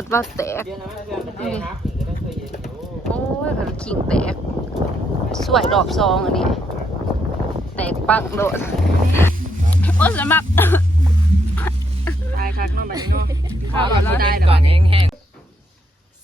ผัดว่าแตกเดือนนั้นเดือนเป็นเดือนนับถึงก็ได้เคยเห็นอยู่โอ้ยผัดขิงแตก สวยรอบซองอันนี้ แตกปังโดดโอ้สมัครตายคักมาบัดนี้เนาะข้าวเราได้ก่อนแห้ง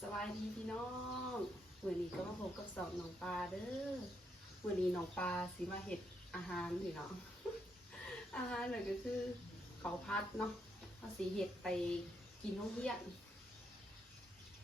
สบายดีพี่น้องวันนี้ก็มาพบกับสองน้องปลาเด้อวันนี้น้องปลาสิมาเฮ็ดอาหารพี่น้องอาหารนั่นก็คือเขาวพัดเนาะเขาสิเฮ็ดไปกินโรงเรียน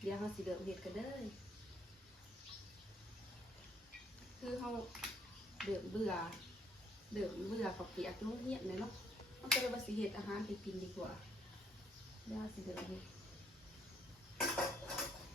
เดี๋ยวเขาสิเดิมเฮ็ดกันเด้อคือเขาเดือดเบื่อ เดือดเบื่อกับเปียกโรงเรียนเลยเนาะเขาก็เลยว่าสิเฮ็ดอาหารไปกินดีกว่าเดี๋ยวเราสิเดิมเฮ็ด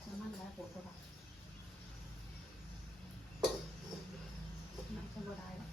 น้ำมันแล้วปวดตัวน้ำก็บ่ได้แล้ว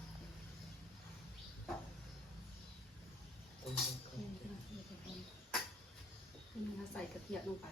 นี่นะใส่กระเทียมลงไป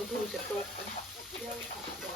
องทุนจะตกไปเรื่องของตัว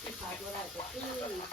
ที่ขายตัวได้ก็คือแม็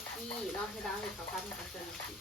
กกี้เนาะให้ร้านให้เขาพันกับเซนสี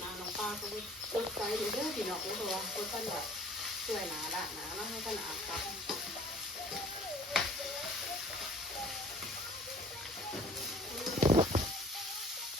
นาน้องป้าก็ไป กดใจเดี๋ยวเด้อพี่น้องเลยเพราะว่ากดท่านแบบช่วยหนาละหนาแล้วให้ท่านอาบกับเ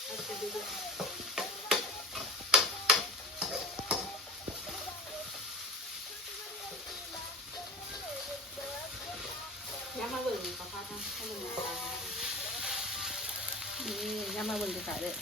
อาไปยย้ำมาเบิ่งเขาพาทำให้มันมานี่ย่ามาเบิ่งจะขายเลย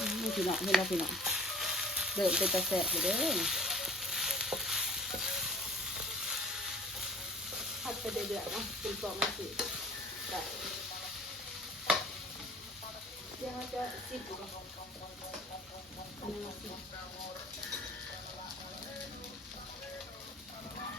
นี่พี่น้องเห็นแล้วพี่น้องเดินเป็นตะแสบอยู่เด้อพัดไปเดือดๆเนาะเป็นฟองมันสิแบบเดี๋ยวเขาจะจิบกับอันนี้มาสิ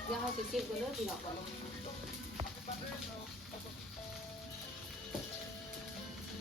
เดี๋ยวเขาจะจิบกันเลยพี่น้องก่อน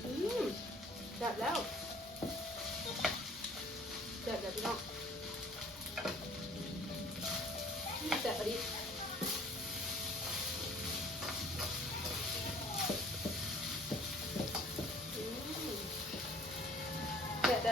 อืมจัดแล้ว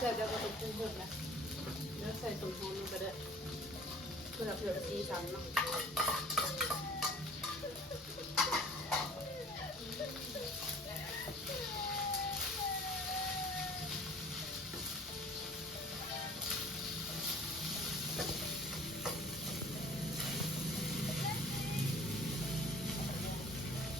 เดี๋ยวเดี๋ยวเราต้องปรุงเพิ่มนะแล้วใส่สมโทนลงไปด้วยเพื่อเผื่อสีสันเนาะ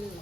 หนึ่ง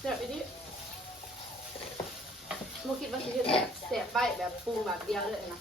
เดี๋ยวอันนี้โมคิดว่าสีแบบแสบใบแบบปรุงแบบเดียวเลยนะ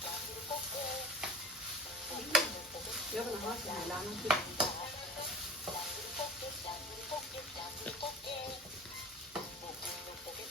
เดี๋ยวคนละห้อสายร้านน้ำพริก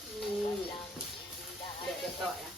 อืมเดี๋ยวเดี๋ยวต่อยนะ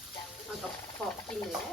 มันก็พอกินเลย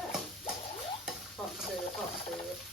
ขอบเสือขอบเสือ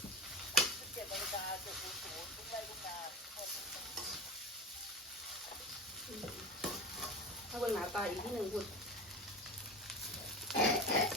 ถ้าเป็นหมาตายอีกที่หนึ่งคุณ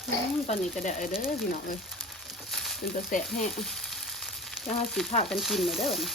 อืมตอนนี้ก็ได้เด้อพี่น้องเลยเป็นตะแสบแห้งแล้วเราสิพากันกินเลยเด้อนะ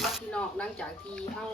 เอาพี่น้องหลังจากที่เฮา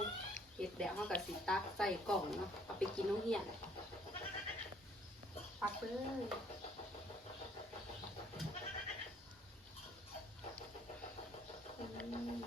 เห็ดแล้วเฮากับสิตักใส่กล่องเนาะเอาไปกินน้องเหียนปักเลยอืม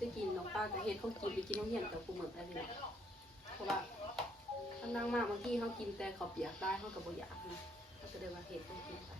จะกินน้อง ป้ากับเฮ็ดเขากินไปกินน้องเหียนกับกูเหมือนกันเลยเพราะว่าอันนั่งมากบางทีเขากินแต่เขาเปียกได้เขากับบอยากนะเขาก็เลยว่าเห็ดต้องกินไป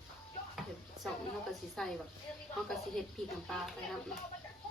เห็ดสองเขาก็สีใส่แบบเขาก็สีเห็ดพริกน้ำปลาไปน้ำเนาะ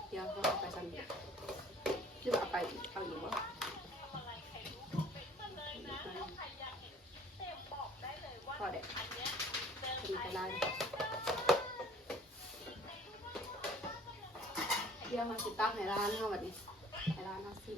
เดี๋ยวเขาเอาไปสั่งหรือว่าเอาไปเอาอยู่วะพอเด็ดมีกระไร ดี๋ยวมาสิตั้งในร้านเขาแบบนี้ในร้านเขาสิ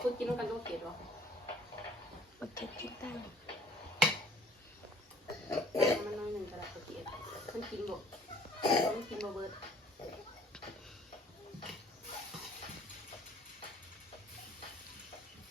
คุณกินน้ำกันต้องเกลียดหรอโอเคกินได้มันน้อยหนึ่งกระดาษเกลียดมันกินบ่มันกินบ่เบิด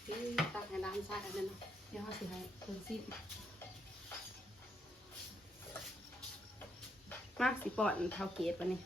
นี่ตักในน้ำชาอันนั้นเนาะเดี๋ยวเขาสิให้เพิ่นซิ มมากสิปอนเท่าเกตปะนี่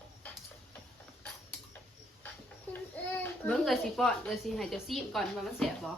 เบิ่งเลยสิปอนเดี๋ยวสิให้เจ้าซิมก่อนว่ามันแสบบ่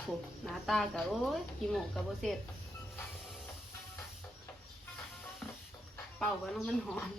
โหหน้าตาก็โอ้ยกี่โมงก็บ่เสร็จเป่าไว้น้องมันหอน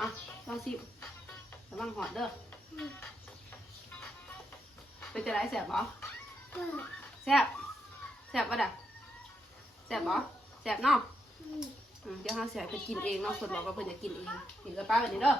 อะลองสิระวังหอนเด้ออเป็นจะได้แสบบ่แสบแสบปะด่ะ แสบบ่แสบเนาะอืมเดี๋ยวเราเสียไปกินเองเนาะส่วนบอกว่าเพิ่นจะกินเองกินกับป้าแบบนี้เด้อ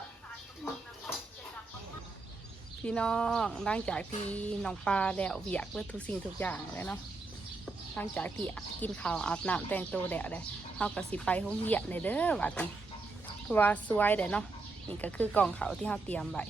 พี่น้องหลังจากที่น้องปลาแล้วเวียกเพื่อทุกสิ่งทุกอย่างเลยเนาะหลังจากที่กินข้าวอาบน้ำแต่งตัวแล้วเด้เฮาก็สิไปห้องเรียนเลยเด้อบัดนี้เพราะว่าสวยเด้เนาะนี่ก็คือกล่องเขาวที่เฮาเตรียมไว้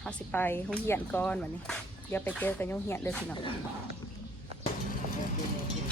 เฮาสิไปห้องเรียนก่อนบัดนี้เดี๋ยวไปเจอกันที่โรงเรียนเด้อพี่น้อง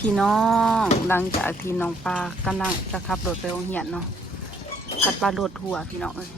พี่น้องหลังจากที่น้องปลากำลังจะขับรถไปโรงเรียนเนาะขัดปลารถหัวพี่น้องเอ้ย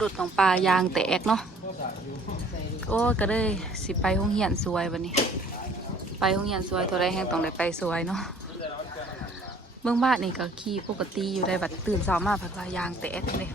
รถน้องปลายางแตกเนาะโอ้ก็เลยสิไปห้องเรียนสวยบัดนี้ ไปโรงเรียนสวยตัวได้แห้งต้องได้ไปสวยเนาะเบื้องบ้านนี่ก็ขี่ปกติอยู่ได้บัดตื่นเช้ามาพัดว่ายางแตกเลย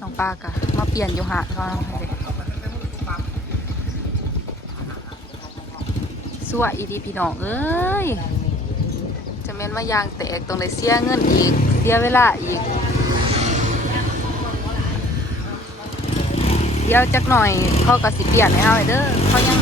น้องป้าก็มาเปลี่ยนอยู่หาดก็เลย สวอีดีพี่น้องเอ้ยจะแม่นว่ายางแตกต้องได้เสียเงินอีกเสียเวลาอีกเดี๋ยวจักหน่อยเขาก็สิเปลี่ยนให้เฮาเด้อเขายัง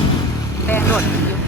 แปลงรถอยู่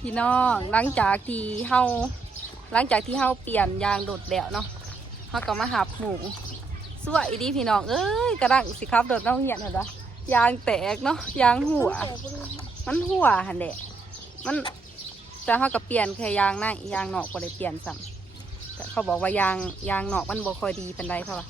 พี่น้องหลังจากที่เฮาหลังจากที่เฮาเปลี่ยนยางโดดแล้วเนาะเฮาก็มาหับหมู สวยดีพี่น้องเอ้ยกระดังสิครับโดดน้องเหียนเหรอจ๊ะยางแตกเนาะยางหัว มันหัวหันแหละมันจะเฮาก็เปลี่ยนแค่ยางในยางนอกก็ได้เปลี่ยนซ้ำแต่เขาบอกว่ายางยางนอกมันบ่ค่อยดีเป็นไรเขาว่า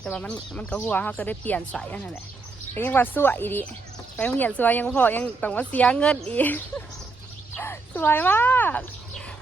แต่ว่ามันมันก็หัวเฮาก็ได้เปลี่ยนใส่อันนั่นแหละก็ยังว่าสวยดีไปโรงเรียนสวยยังพอยังต้องมาเสียเงินอีกสวยมาก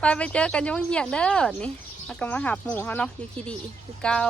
ไปไปเจอกันยุ่งเหียนเด้อนี่แล้วก็มาหาหมูเขาเนาะอยูคีดีคือเก่า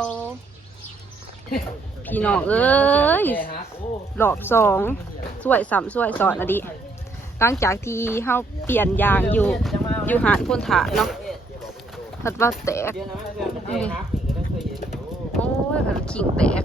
พี่น้องเอ้ยหลอกสองสวยสามสวยสอนอดิหลังจากที่เฮาเปลี่ยนยางอยู่อยู่หานพ้นถาเนาะพัดว่าแตกเดี๋ยวนะเดี๋ยวนะเจ๊ฮักนี่ก็ได้เคยเห็นอยู่โอ้ยแบบขิงแตก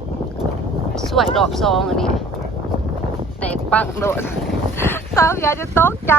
สวยดอกซองอันนี้ แตกปังโดดสาวอยากจะตกใจ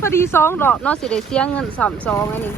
พอดีสองดอกเนาะสิได้เสียเงินสามซองอันนี้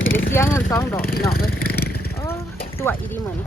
สิได้เสียเงินสองดอกพี่น้องเลย โอ้สวอีดีเหมือน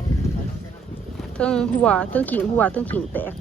เทั้งหัวเทั้งขิงหัวเทั้งขิงแตก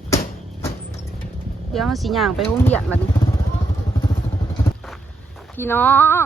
เดี๋ยวเราสียางไปห้องเรียนมันพี่น้อง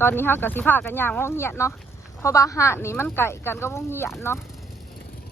ตอนนี้เขากับสิพากันยางห้องเรียนเนาะเพราะบาหาดนี่มันไก่กันก็ห้องเรียนเนาะ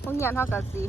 ห้องเรียนเขากับสิ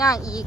ย่างอีก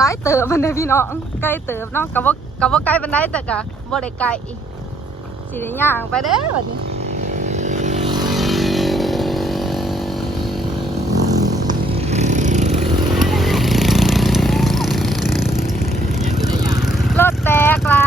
ร้ายเติบมันเลยพี่น้องใกล้เติบเนาะกับว่ากับว่าใกล้เป็นได้แต่กะบ่ได้ไกลสิได้ย่างไปเด้อแบบนี้รถแตกละ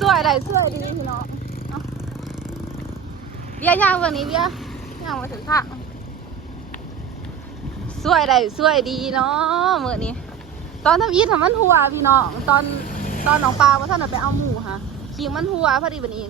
สวยได้สวยดีพี่น้องเนาะเบี ยย่างเรื่องนี้เบียย่างมาถึงทางสวยได้สวยดีเนาะเมื่อนี้ ตอนทำอีทำมันหัวพี่น้องตอนตอนน้องปลาว่าท่านไปเอาหมูค่ะขี่มันหัวพอดีบันนี้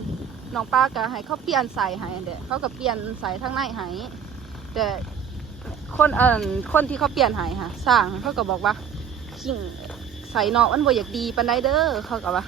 น้องปลาก็ให้เขาเปลี่ยนใส่ให้เด็เขาก็เปลี่ยนใส่ทั้งในให้แต่คนเอ่อคนที่เขาเปลี่ยนให้ค่ะสร้างเขาก็บอกว่าขิงใส่เนาะมันบ่อยากดีปันไดเด้อเขาก็ว่า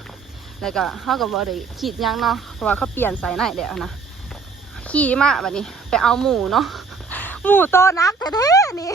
แล้วก็เขาก็บ่ได้ขีดยังเนาะเพราะว่าเขาเปลี่ยนใส่ในเดี๋ยวนะ ขี่มาแบบนี้ ไปเอาหมูเนาะหมูโตนักแท้ๆนี่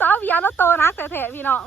สาวเบียร์แล้วโตนักแท้ๆพี่น้อง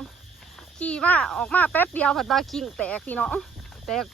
ขี่มาออกมาแป๊บเดียวผัดบาคิงแตกพี่น้องแตก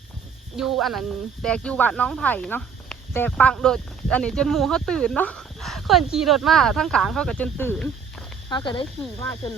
อยู่อันนั้นแตกอยู่บ้านน้องไผ่เนาะแตกปังโดดอันนี้จนหมูเขาตื่นเนาะคนขี่รถมาทั้งขางเขาก็จนตื่นเขาก็ได้ขี่มาจน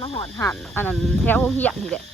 มาหอดหันอันนั้นแถวเหียนนี่แหละ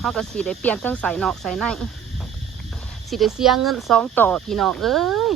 เขาก็สีได้เปลี่ยนทั้งใส่นอกใส่ในสีได้เสียเงินสองต่อพี่น้องเอ้ย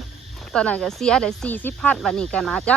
ตอนนั้นก็เสียได้สี่สิบพันวันนี้กันอาจจะ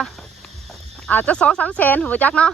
อาจจะสองสามแสนหัวจักเนาะ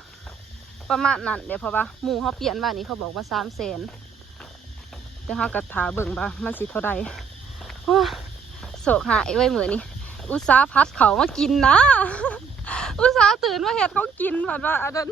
ประมาณนั้นเดี๋ยวเพราะว่าหมู่เขาเปลี่ยนว่านี้เขาบอกว่าสามแสนเดี๋ยวเขากระถาเบิ่งบ่ามันสิเท่าใดโอ้โศกหายไว้เหมือนนี่อุตสาพัดเขามากินนะ อุตสาตื่นมาเห็ดเขากินแบบว่าอันนั้น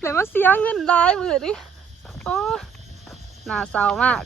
เลยมาเสียเงินได้เหมือนนี่โอ้ยน่าเศร้ามาก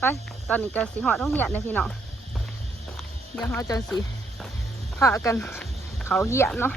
ไป ตอนนี้ก็สิหอดต้องเหียดเลยพี่น้อง เดี๋ยวเขาจะสิพากันเขาเหียนเนาะ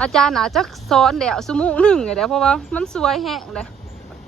อาจารย์น่าจะสอนเดี๋ยวสมุกหนึ่งเลยเดี๋ยวเพราะว่ามันสวยแห้งเลย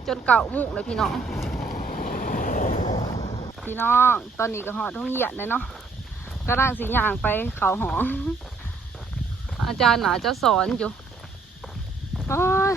จนเก่ามุกเลยพี่น้อง พี่น้องตอนนี้ก็หอดท้องเหยียดเลยเนาะก็ร่างสีย่างไปเขาหองอาจารย์หนาจะสอนอยู่โอ้ย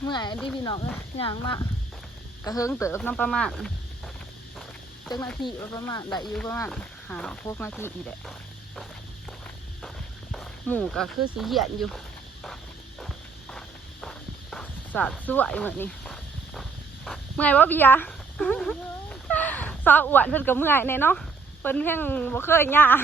เมื่อยดิพี่น้องเอ้ยย่างมากกระเฮิงเติบน้ำประมาณ จักนาทีว่าประมาณได้อยู่ประมาณหาพวกนาทีอีกแหละหมูก็คือสีเหยียดอยู่สาดสวยเหมือนนี้เมื่อยว่เบียสาวอวดเพิ่นก็เมื่อยแน่เนาะเพิ่นเพ่งบ่เคยย่าง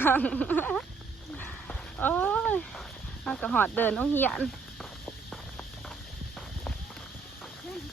โอ้ยมากระหอดเดินต้องเหียน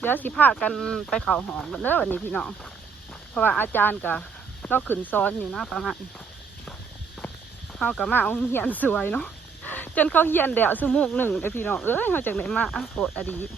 เดี๋ยวสิพากันไปเขาหอมกันเด้อวันนี้พี่น้อง เพราะว่าอาจารย์ก็เราขึ้นซ้อนอยู่นะประมาณเขากับมาเอาเหียนสวยเนาะจนเขาเหียนเดี่ยวสมูกหนึ่งเลยพี่น้องเอ้ยมาจากไหนมาอะโปรดอดีต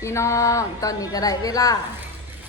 พี่น้องตอนนี้ก็ได้เวลา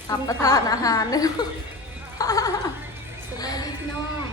รับประทานอาหารเนาะสบายดีพี่น้อง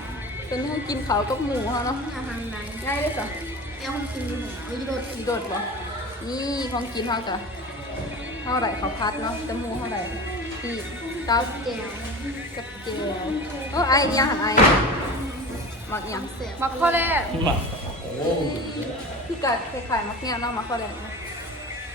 เป็นให้กินเขาวกับหมูเขาเนาะอาหารไหนง่ายเลยจ้ะแอลกินอยู่หัววิโรดสีโดดบ่นี่ของกินเขากะ เท่าไหร่เขาพัดเนาะจมูกเท่าไหร่ที่เก้าแจวกับเจลเออไอเนี่ยหันไอมักอย่างมักข้อแรกพี่กัดคล้ายๆมักเนี่ยเนาะมักข้อแรกเนาะ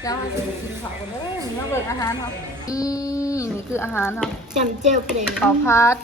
แล้วมาสิกินเขากันเลยนี่มาเบิกอาหารเขานี่นี่คืออาหารเขาจำเจลเปลวข้าวพัด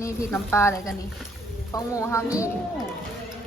นี่พริกน้ำปลาอะไรกันนี่ของหมูเขามี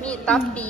มีตับปี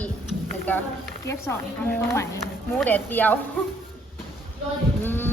แล้วก็เรียบสอนทำตัวใหม่หมูแดดเดียวอืม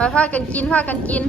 ไปพากันกินพากันกิน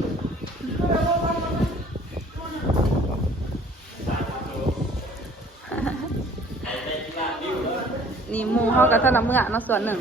นี่มูเข้ากับท่าน้ำเมื่อเนาะส่วนหนึ่ง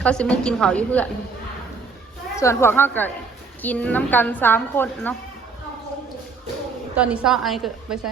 เขาสิมือกินเขาอยู่เพื่อน ส่วนพวกเขากับกินน้ำกันสามคนเนาะ ตอนนี้ซ้อไอเกิดไปใส่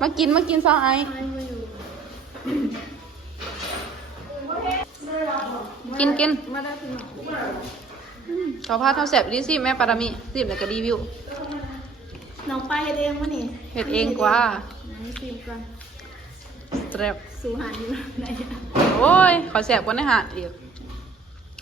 มากินมากินซ้อไอกินกินมาได้พี่น้อง เขาพาเท่าแสบดีสิแม่ปารามีสิบแล้วก็รีวิวน้องไปเฮ็ดเองวะนี่เห็ดเองกว่านี่ซิมก่อนสเตรปสู่หาอยู่ไหนโอ้ยขอแสบกว่าในหาดเดียว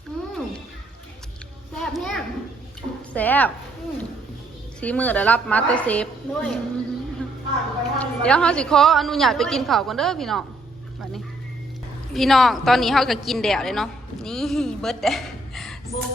อืมแซ่บเนี่ยแสบอืมสีมือได้รับมาสเตอร์เซฟด้วยเดี๋ยวเขาสิขออนุญาตไปกินข้าวกันเด้อพี่น้องแบบนี้ พี่น้องตอนนี้เขาก็กินแดดเลยเนาะนี่เบิร์ดแดด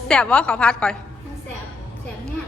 แสบว่าเขาพัดก่อนมันแซ่บแซ่บเนี่ย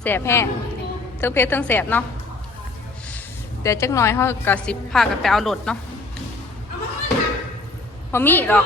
แสบแห้งเทั้งเพชรเทั้งแสบเนาะเดี๋ยวจักหน่อยเขากระสิบพากันไปเอารถเนาะพอมีดอก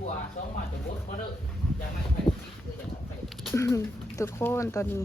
หัวสองหัวจะบดเพราะเด้ออย่าไม่ไปคืออย่าไปทุกคนตอนนี้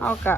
เอากะ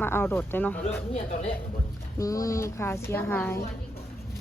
มาเอารถเลยเนาะเรื่องเนี่ยตอนแรกบดนี่ค่าเสียหาย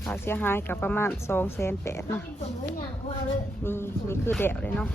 ค่าเสียหายกับประมาณสองแสนแปดเนาะสมมติอย่างว่าเลยนี่นี่คือแดดเลยเนาะ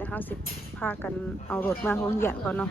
นะคะสิพากันเอารถมาห้องเหยียนก่อนเนาะ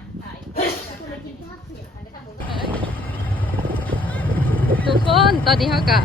ทุกคนตอนนี้เขากะ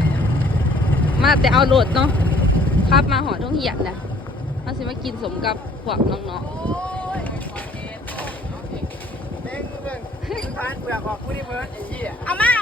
มาแต่เอารถเนาะขับมาหอท้องเหียนนะมาสิมากินสมกับพวกน้องๆเอามาเอามา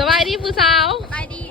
สบายดีผู้สาวไปดี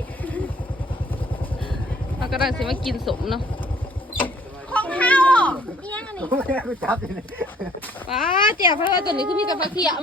เรากำลังสิมากินสมเนาะของเฮาเอียงอันนี้ป้าเจียเพราะว่าตัวนี้คือมีแต่ผักเทียม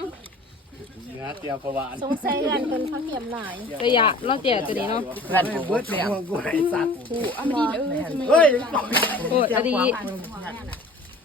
เนื้อเตรียมประวานสงสัยกันเป็นพักเทียมหลายกระยะเนาะเจียตัวนี้เนาะเพื่อนผมเบิดห่วงกูไอ้สัตว์ผู้อันนี้เออเฮ้ยโอ้อดี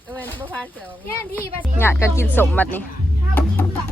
เออบ่พานเสียวแย่ที่ภาษีอยากกันกินสมบัดนี้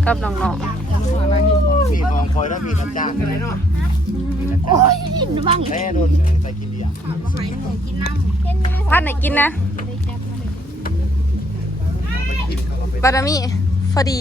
กับน้อง มีทองคอยแล้วมีน้ำจ้างอะไรเนาะโอ้ยหินบ้างแม่โดนไปกินเดียวกินน้ำเห็นไหมๆพันไหนกินนะไปกินเขาก็ไปบารามีพอดี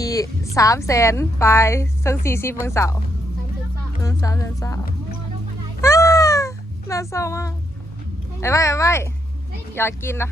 สามแสนไปทั้งสี่สิบเบางเสาร์เออสามแสนเสาร์อ้าน่าเศร้ามากไอ้ไว้ไอ้ไว้อยากกินนะ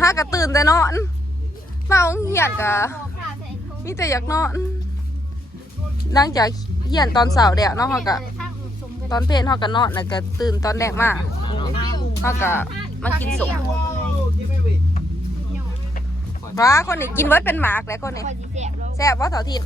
ห้ากระตื่นแต่นอนมาเอาเหียนกะมีแต่อยากนอน หลังจากเหียนตอนเสาร์เดียวเนาะเขากะตอนเพลนเขากะนอนแล้วก็ตื่นตอนแรกมากเขากะมากินสมว้าคนนี้กินเบิดเป็นหมากแล้วคนนี้แซ่บว่าเถาทิน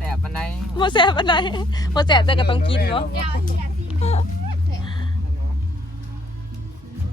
แต่ปันไดโมแซ่บอะไรโมแซ่บแต่ก็ต้องกินเนาะ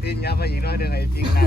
ตีนยับไปอีกน้อยหนึ่งไอ้จริงนะ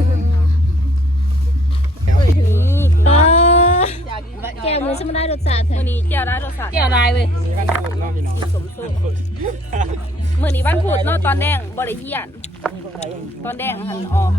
ก้วมือสมได้รสชาติเถมื่ออะนี้เจียวได้รสชาติแก้วลายเว้ยมื่อนี้บ้านพูดเนาะตอนแดงบริเฮียนตอนแดงหันออก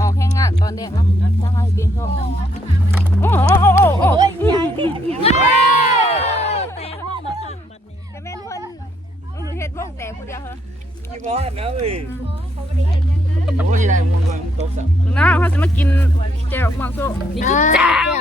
ออกแห้งงานตอนแดงเนาะจะให้ปีนเขาโอ้โอ้โอ้โอ้โอ้แต่ห้องมาขังบัดนี้แต่แม่นเพิ่นเฮ็ดบ้องแต่ผู้เดียวเหรอพี่บอสนะเว้ยโอ้ยได้มึงก่อนตบสับน้าเขาจะมากินแจ่วมังโซ่นี่กินแจ่ว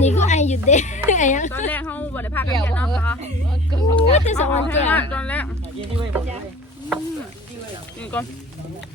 นี่ก็ไอหยุดเด้ไอ้ยังตอนแรกเขาบ่ได้พากันเรียนเนาะค่ะแต่สองวันแก้วตอนแรกนี่ก่อน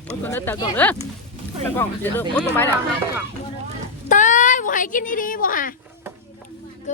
โอ้ยคนเลือดแต่ก่อนเอ้ยแต่ก่อนเดี๋ยวเริ่มโอ้ยตัวไปแล้วตายบ่ให้กินดีๆบ่ฮะเก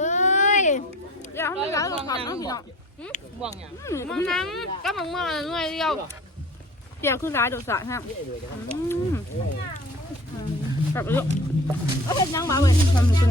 ยเดี๋ยวให้ร้านเราขับเนาะพี่น้องบ่วงหยังอืมมังนังก็มังมังหน่วยเดียวเดี๋ยวคือร้ายโดดสะฮะอืมกลับไปเยอะเอาเป็นยังบ้าเว้ยทำให้คุณ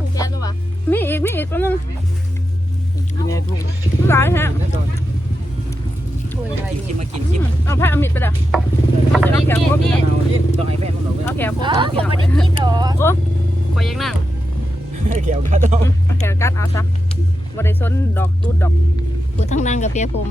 ผูกแขนด้วยวะมีอีกมีอีกตัวนึงกินแน่ทุ่งร้ายฮะกินมากินคิดเอาแพ้เอามิดไปเลยเอาแขนครบนี่เอาดิต้องให้แฟนมันบอกเว้ยเอาแขนครบเออพี่ผมน้องไม่ได้กินหรอโอ้ขอยังนั่งเขียวกระต้องเอาแขนกัดเอาซะบริสุทธิ์ดอกตูดดอกกูทั้งนั่งกับเปียผม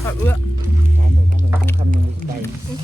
ขอเอื้อ ไป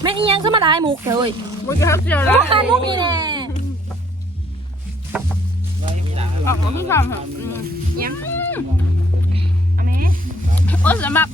แม่อีหยังก็มาได้หมุกเถอะเว้ยมึงจะทำเสียแล้วข้ามุกนี่แน่ไว้ที่หลังออกมาไม่ทำค่ะยังอันนี้โอ้สำหรับ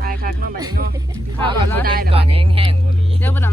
ตายคักเนาะแบบนี้เนาะข้าวก่อนเราได้ก่อนแห้งๆกว่านี้เดี๋ยวไปน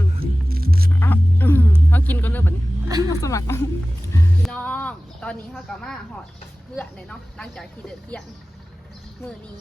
ำอ้าวอืมเขากินก็เลือกแบบนี้สมัครพี่น้อง ตอนนี้เขากลับมาหอดเพื่อนเลยเนาะหลังจากที่เดินเที่ยงมือนี้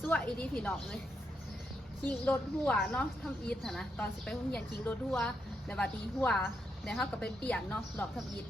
สวยดีพี่น้องเลย คิงโดดหัวเนาะทำอีทนนะตอนสิไปโรงเรียนคิงโดดหัวในบัดนี้หัวในเฮาก็ไปเปลี่ยนเนาะดอกทำอีท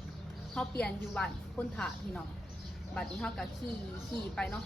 เฮาเปลี่ยนอยู่บ้านพ้นถาพี่น้องบัดนี้เฮาก็ขี่ขี่ไปเนาะ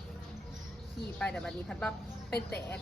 ขี่ไปแต่บัดนี้พัดว่าไปแตก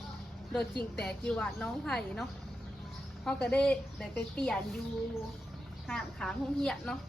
โดดกิ่งแตกอยู่วัดน้องไผ่เนาะเฮาก็ได้ได้ไปเปลี่ยนอยู่ห่างขางห้องเฮียนเนาะ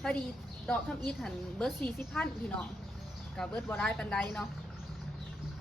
พอดีดอกทำอีทหันเบิร์ดสี่สิบพันพี่น้องกับเบิร์ดบ่ได้ปันไดเนาะ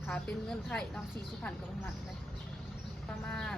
ถ้าเป็นเงินไทยเนาะสี่สิบพันก็ประมาณไป ประมาณ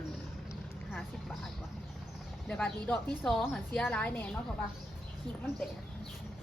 หาสิบบาทกว่าเดี๋ยวบาทนี้ดอกที่สองหันเสียร้ายแน่เนาะเพราะว่าขิงมันแตก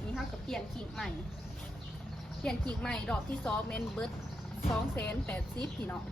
นี่ห้ากับเปลี่ยนขิงใหม่ เปลี่ยนขิงใหม่ดอกที่สองเมนเบิร์ดสองแสนแปดสิบพี่เนาะ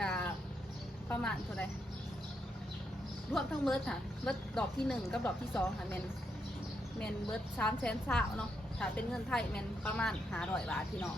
กับประมาณเท่าไหร่รวมทั้งเบิร์ดค่ะเบิร์ดดอกที่หนึ่งกับดอกที่สองค่ะเมนเมนเบิร์ดสามแสนสาวเนาะถ้าเป็นเงินไทยเมนประมาณหาร้อยบาทพี่น้อง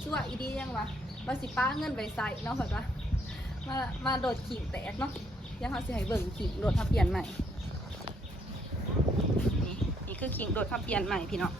ชื่วอีดียังวะบาสิป้าเงินไปใส่เนาะเห็นปะ มามาโดดขีดแตกเนาะยังเขาสิให้เบิ่งขีดโดดทับเปลี่ยนใหม่ นี่นี่คือขิงโดดทับเปลี่ยนใหม่พี่เนาะ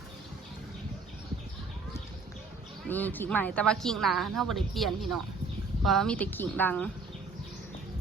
นี่ขิงใหม่แต่ว่าขิงหนาเท่าบริเปลี่ยนพี่เนาะเพราะมีแต่ขิงดัง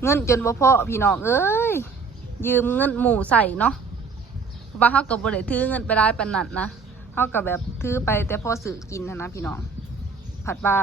เงินจนบ่พอพี่น้องเอ้ยยืมเงินหมู่ใส่เนาะว่าเขากับบริถือเงินไปได้ปนนัดนะเขากับแบบถือไปแต่พอสื่อกินหั้นนะพี่น้องผัดว่า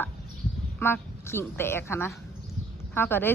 มาขิงแตกค่ะนะ เขาก็ได้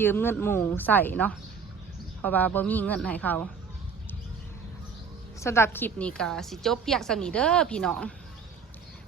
ยืมเงินหมู่ใส่เนาะเพราะว่าบ่มีเงินให้เขาสำหรับคลิปนี้ก็สิจบเพียงสมีเด้อพี่น้อง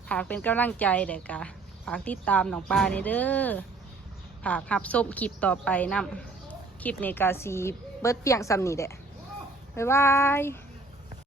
ฝากเป็นกำลังใจเด็กะฝากติดตามน้องปลาในเด้อฝากหับส้มคลิปต่อไปนํคลิปนี้ก็สีเบิดเพียงสำนีเด้อบ๊ายบาย